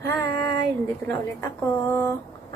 Hi! Nandito na ulit ako.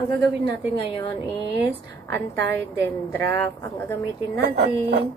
Ang gagawin natin ngayon is anti-dandruff. Ang gagamitin natin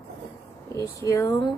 is yung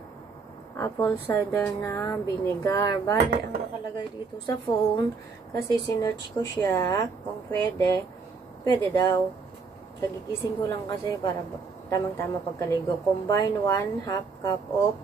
apple cider na vinegar. Bale, ang nakalagay dito sa phone, kasi sinerch ko siya, kung pwede, pwede daw. Kagigising ko lang kasi para tamang-tama pagkaligo. Combine 1 half cup of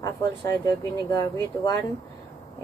apple cider vinegar with 1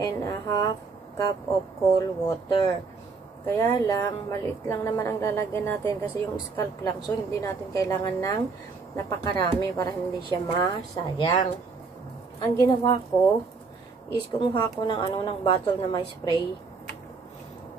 and a half cup of cold water. Kaya lang, maliit lang naman ang lalagyan natin kasi yung scalp lang. So, hindi natin kailangan ng napakarami para hindi siya masayang. Ang ginawa ko is kumuha ko ng ano ng bottle na may spray.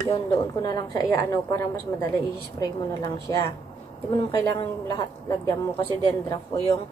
Yun, doon ko na lang siya iaano para mas madali i-spray mo na lang siya. Hindi mo naman kailangan lahat lagyan mo kasi dandruff po yung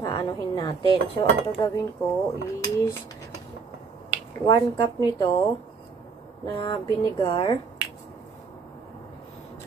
aanuhin natin. So, ang gagawin ko is 1 cup nito na vinegar.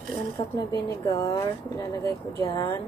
1 cup na vinegar. Nilalagay ko dyan.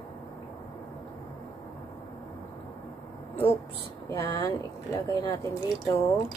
Oops. Yan. Ilagay natin dito.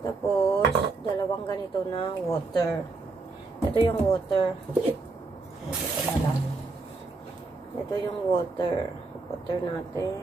Tapos, dalawang ganito na water. Ito yung water. Ito yung water. Water natin.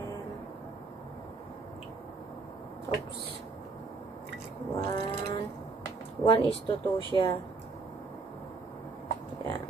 Oops. 1 1 is to 2 siya. Yan.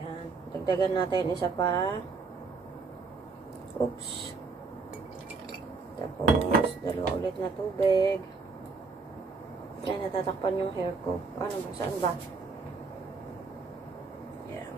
Yan. Dagdagan natin isa pa. Oops. Tapos, dalawa ulit na tubig. Yan, natatakpan yung hair ko. Ano ba? Saan ba? Yan.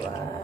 One.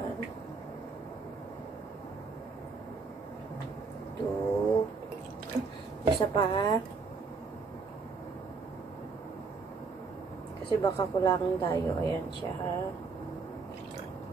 Isa pa. Kasi baka kulangin tayo. Ayan siya ha.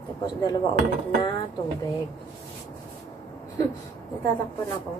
Tapos dalawa ulit na tubig. Natatakpan ako.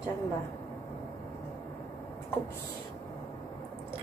Diyan ba? Oops.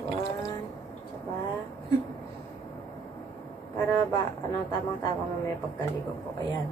One. Isa pa. Para ba, ano, tamang-tama mamaya pagkaligo ko. Ayan.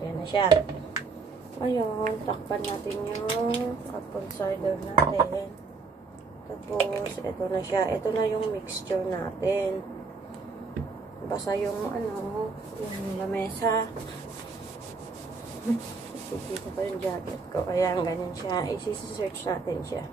Ayan na siya. Ayun, takpan natin yung apple cider natin. Tapos, ito na siya. Ito na yung mixture natin. Basa yung, ano, yung lamesa. Ikita ko yung jacket ko. Ayan, ganyan siya. Isi-search natin siya.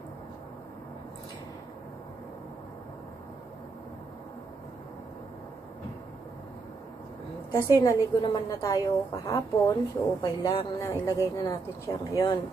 Kasi naligo naman na tayo kahapon. So, okay lang na ilagay na natin siya ngayon.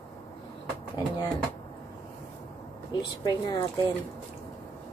Ganyan. I-spray na natin.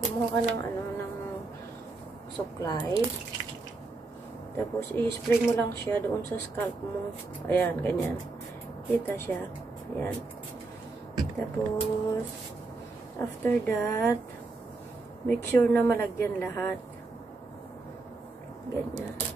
Kumuha ka ng ano, ng suklay. Tapos, i-spray mo lang siya doon sa scalp mo. Ayan, ganyan. Kita siya. Ayan. Tapos, after that, make sure na malagyan lahat. Ganyan.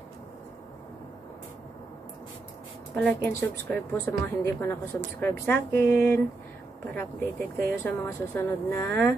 Palike and subscribe po sa mga hindi pa nakasubscribe sa akin para updated kayo sa mga susunod na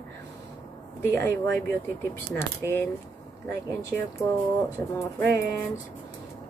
DIY beauty tips natin. Like and share po sa mga friends.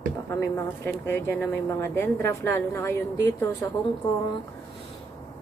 Baka may mga friend kayo dyan na may mga dandruff, lalo na kayo dito sa Hong Kong.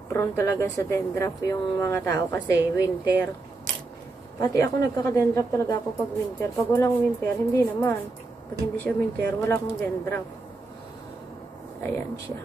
Prone talaga sa dandruff yung mga tao kasi winter. Pati ako nagkaka-dandruff talaga ako pag winter. Pag walang winter, hindi naman. Pag hindi siya winter, wala akong dandruff. Ayan siya.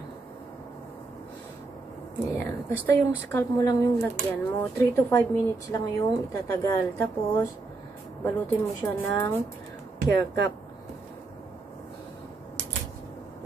Ayan. Basta yung scalp mo lang yung lagyan mo. 3 to 5 minutes lang yung itatagal. Tapos, balutin mo siya ng hair cup.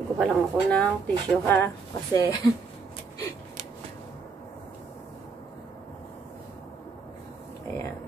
Ito pa lang ako ng tissue ha. Kasi, ayan.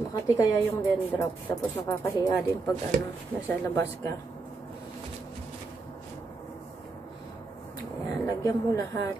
Makati kaya yung dandruff. Tapos nakakahiya din pag ano, nasa labas ka. Ayan, lagyan mo lahat.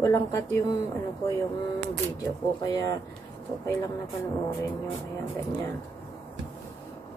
Walang cut yung, ano ko, yung video ko. Kaya, okay lang na panoorin nyo. Ayan, ganyan.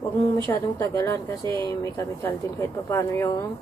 Huwag mo masyadong tagalan kasi may chemical din kahit paano yung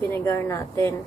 vinegar natin.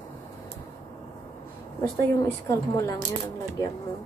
Basta yung scalp mo lang, yun ang lagyan mo.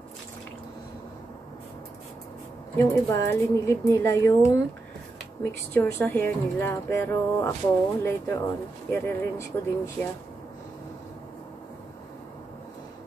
Yung iba, linilib nila yung mixture sa hair nila. Pero ako, later on, i-rinse ko din siya.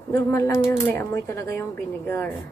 Normal lang yun. May amoy talaga yung vinegar.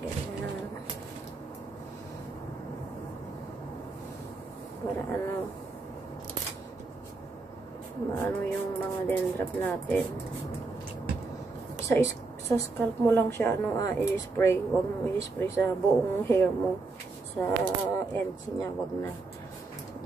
Ganyan. Para ano, maano yung mga dandruff natin. Sa, sa scalp mo lang siya, ano, ah, i-spray. Huwag mo i-spray sa buong hair mo. Sa ends niya, wag na.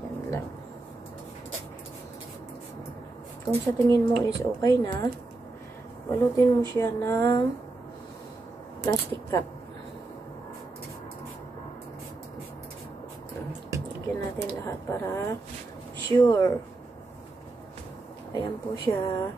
Yan lang. Kung sa tingin mo is okay na, balutin mo siya ng plastic cup. Lagyan natin lahat para sure. Ayan po siya.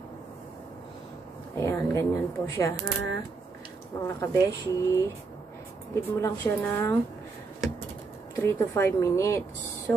Ayan, ganyan po siya, ha? Mga kabeshi. Leave mo lang siya ng 3 to 5 minutes. So,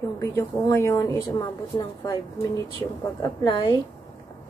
yung video ko ngayon is umabot ng 5 minutes yung pag-apply.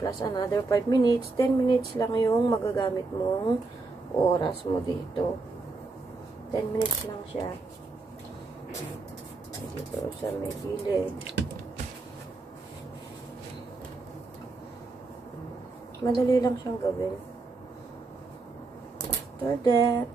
Plus another 5 minutes. 10 minutes lang yung magagamit mong oras mo dito. 10 minutes lang siya. Dito sa may gilid. Madali lang siyang gawin. After that,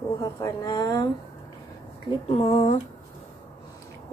kuha ka ng clip mo.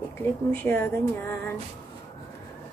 I-clip mo siya, ganyan.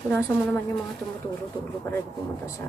Punasan mo naman yung mga tumutulo-tulo para di pumunta sa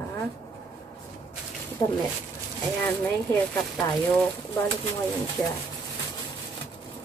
damit. Ayan, may hair cap tayo. Balik mo ngayon siya.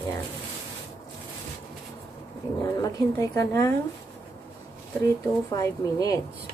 Ayan. Ganyan. Maghintay ka ng 3 to 5 minutes.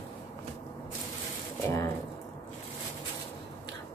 Ayan.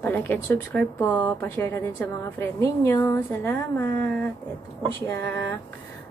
Palike and subscribe po. Pa-share na din sa mga friend ninyo. Salamat. Ito po siya.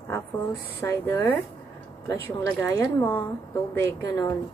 Apple cider. Plus yung lagayan mo. Tubig. Ganon.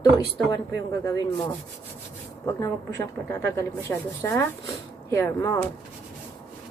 2 is to 1 po yung gagawin mo. Huwag na wag po siyang patatagalin masyado sa hair mo.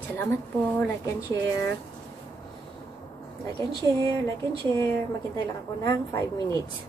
Salamat po. Like and share. Like and share. Like and share. Maghintay lang ako ng 5 minutes.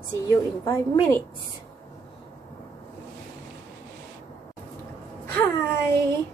See you in 5 minutes. Hi!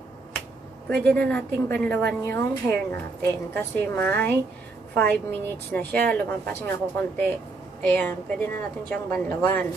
Pwede na nating banlawan yung hair natin. Kasi may 5 minutes na siya. Lumampas nga ako konti. Ayan. Pwede na natin siyang banlawan.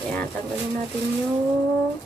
Ayan. Tanggalin natin yung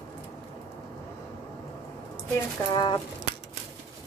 hair cap.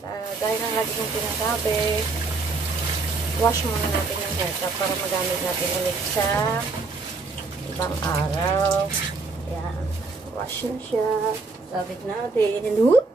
Uh, dahil ang lagi kong pinasabi, wash muna natin yung hair cap para magamit natin ulit sa ibang araw. Ayan. Wash na siya. Sabit natin. Whoop!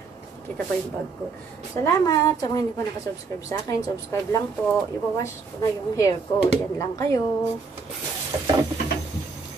Kita pa yung bag ko. Salamat sa mga hindi pa nakasubscribe sa akin. Subscribe lang po. Iwawash ko na yung hair ko. Yan lang kayo.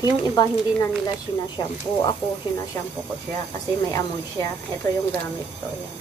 Yung iba hindi na nila sinashampoo. Ako sinashampoo ko siya kasi may amoy siya. Ito yung gamit ko. Yan.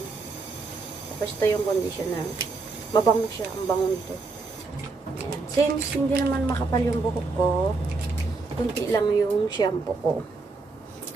Tapos ito yung conditioner. Mabango siya. Ang bango nito. Ayan. Since hindi naman makapal yung buhok ko, kunti lang yung shampoo ko.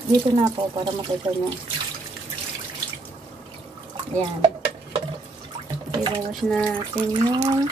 Dito na ako para makita nyo. Ayan. I-wash natin yung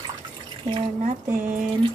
hair natin.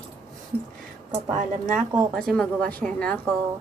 Papaalam na ako kasi mag-wash hair na ako.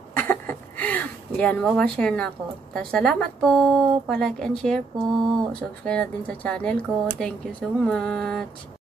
Yan, wawash hair na ako. Tapos, salamat po. Pa-like and share po. Subscribe natin sa channel ko. Thank you so much.